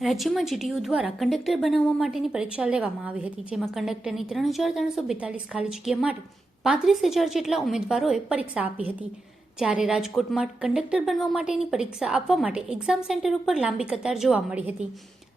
રાજ્યમાં જીટીયુ દ્વારા કંડક્ટર બનાવવા માટેની પરીક્ષા લેવામાં આવી હતી, જેમાં કંડક્ટરની ત્રણ હજાર ત્રણસો બેતાલીસ ખાલી જગ્યા માટે પાંત્રીસ હજાર જેટલા ઉમેદવારોએ પરીક્ષા આપી હતી. જ્યારે રાજકોટમાં કંડક્ટર બનવા માટેની પરીક્ષા આપવા માટે એક્ઝામ સેન્ટર ઉપર લાંબી કતાર જોવા મળી હતી.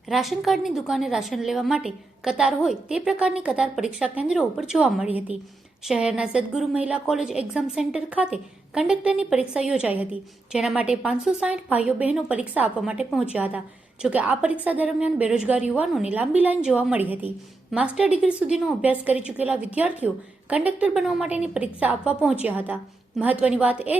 રાશન કાર્ડની દુકાને રાશન લેવા માટે કતાર હોય તે પ્રકારની કતાર પરીક્ષા કેન્દ્રો ઉપર જોવા મળી હતી. શહેરના સદગુરુ મહિલા કોલેજ એક્ઝામ સેન્ટર ખાતે કંડક્ટરની પરીક્ષા યોજાઈ હતી, જેના માટે પાંચસો સાઠ ભાઈઓ બહેનો પરીક્ષા આપવા માટે પહોંચ્યા હતા. જોકે આ પરીક્ષા દરમિયાન બેરોજગાર યુવાનોની લાંબી લાઈન જોવા મળી હતી. માસ્ટર ડિગ્રી સુધીનો અભ્યાસ કરી ચૂકેલા વિદ્યાર્થીઓ કંડક્ટર બનવા માટેની પરીક્ષા આપવા પહોંચ્યા હતા. મહત્વની વાત એ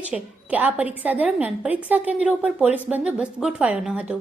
છે કે આ પરીક્ષા દરમિયાન પરીક્ષા કેન્દ્રો ઉપર પોલીસ બંદોબસ્ત ગોઠવાયો ન હતો.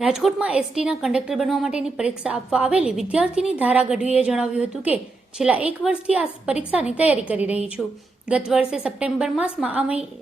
રાજકોટમાં એસટીના કંડક્ટર બનવા માટેની પરીક્ષા આપવા આવેલી વિદ્યાર્થીની ધારા ગઢવીએ જણાવ્યું હતું કે છેલ્લા એક વર્ષથી આ પરીક્ષાની તૈયારી કરી રહી છું. ગત વર્ષે સપ્ટેમ્બર માસમાં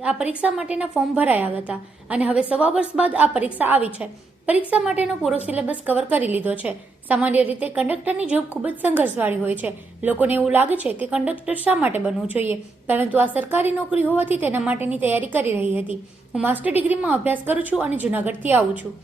આ પરીક્ષા માટેના ફોર્મ ભરાયા હતા અને હવે સવા વર્ષ બાદ આ પરીક્ષા આવી છે. પરીક્ષા માટેનો પૂરો સિલેબસ કવર કરી લીધો છે. સામાન્ય રીતે કંડક્ટરની જોબ ખૂબ જ સંઘર્ષવાળી હોય છે. લોકોને એવું લાગે છે કે કંડક્ટર શા માટે બનવું જોઈએ? પરંતુ આ સરકારી નોકરી હોવાથી તેના માટેની તૈયારી કરી રહી હતી. હું માસ્ટર ડિગ્રીમાં અભ્યાસ કરું છું અને જૂનાગઢથી આવું છું.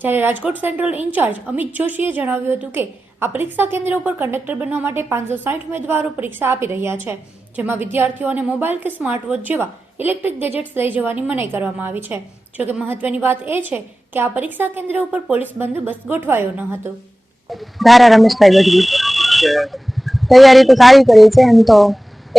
જ્યારે રાજકોટ સેન્ટ્રલ ઇન્ચાર્જ અમિત જોશીએ જણાવ્યું હતું કે આ પરીક્ષા કેન્દ્ર ઉપર કંડક્ટર બનવા માટે પાંચસો સાઠ ઉમેદવારો પરીક્ષા આપી રહ્યા છે, જેમાં વિદ્યાર્થીઓને મોબાઈલ કે સ્માર્ટ વોચ જેવા ઇલેક્ટ્રિક ગેજેટ્સ લઈ જવાની મનાઈ કરવામાં આવી છે. જોકે મહત્વની વાત એ છે કે આ પરીક્ષા કેન્દ્ર ઉપર પોલીસ બંદોબસ્ત ગોઠવાયો ન હતો. ધારા રમેશભાઈ ગઢવી તૈયારી તો સારી કરી છે એમ તો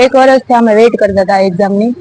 એક વર્ષથી અમે વેઇટ કરતા હતા એક્ઝામની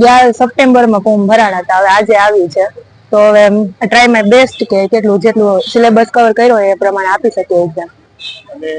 ગયા સપ્ટેમ્બરમાં ફોર્મ ભરાણા હતા, હવે આજે આવી છે. તો હવે ટ્રાય માય બેસ્ટ કે કેટલું જેટલું સિલેબસ કવર કર્યો એ પ્રમાણે આપી શકીએ એક્ઝામ અને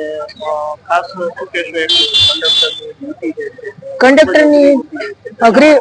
ખાસ શું કહેશો એક કંડક્ટરની ડ્યુટી જે છે કંડક્ટરની અઘરી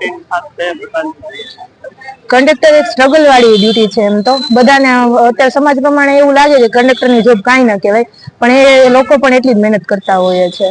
કંડક્ટર એક સ્ટ્રગલ વાળી ડ્યુટી છે એમ તો. બધાને અત્યારે સમાજ પ્રમાણે એવું લાગે છે કંડક્ટરની જોબ કાંઈ ન કહેવાય પણ એ લોકો પણ એટલી જ મહેનત કરતા હોય છે?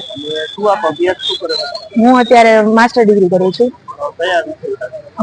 હું અત્યારે માસ્ટર ડિગ્રી કરું છું.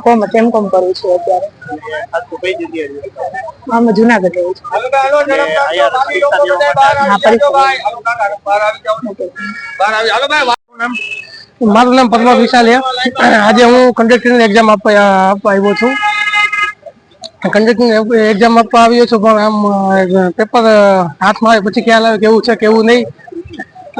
કોમર્સ એમ કોમ કરું છું અત્યારે. અમે જુનાગઢ રહું છું. મારું નામ પદ્મા વિશાલિયા. આજે હું કન્ડક્ટરની એક્ઝામ આપવા આપવા આવ્યો છું. કન્ડક્ટરની એક્ઝામ આપવા આવ્યો છું પણ આમ પેપર હાથમાં આવે પછી ખ્યાલ આવે કેવું છે કેવું નહીં.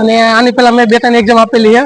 અને આની પહેલાં મેં બે ત્રણ એક્ઝામ આપેલી છે.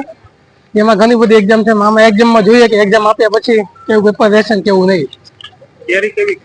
જેમાં ઘણી બધી એક્ઝામ છે. આમાં એક્ઝામમાં જોઈએ કે એક્ઝામ આપ્યા પછી કેવું પેપર રહેશે કેવું નહીં. તૈયારી કેવી?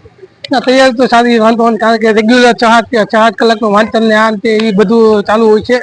ના, તૈયારી તો સારી, વાંધો કારણ કે રેગ્યુલર ચાર ચાર કલાકનું વાંચન ને આ તે એ બધું ચાલુ હોય છે.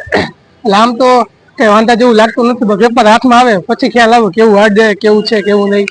એટલે આમ તો કઈ વાંધા જેવું લાગતું નથી પેપર હાથમાં આવે, પછી ખ્યાલ આવે કેવું હાર્ડ કેવું છે, કેવું નહીં.